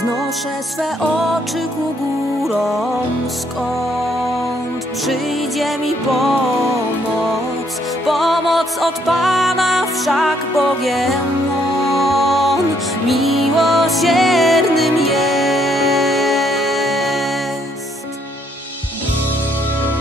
Wznoszę swe oczy ku górom, skąd przyjdzie mi pomoc. Pomoc od Pana, wszak Bogiem On miłosiernym jest.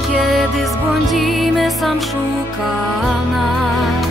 Kiedy zbłądzimy, sam szuka nas,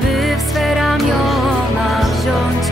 by w swe ramiona wziąć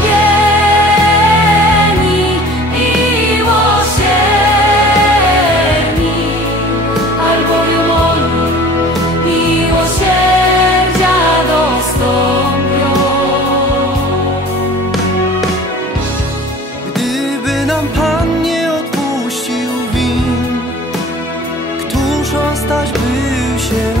by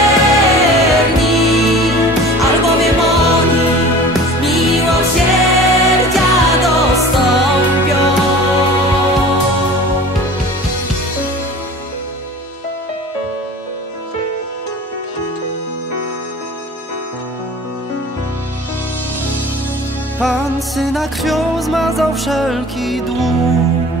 Pan syna krwią zmazał wszelki dług.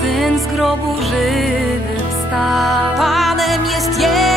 Syn z grobu żywy wstał. Panem jest Jezus,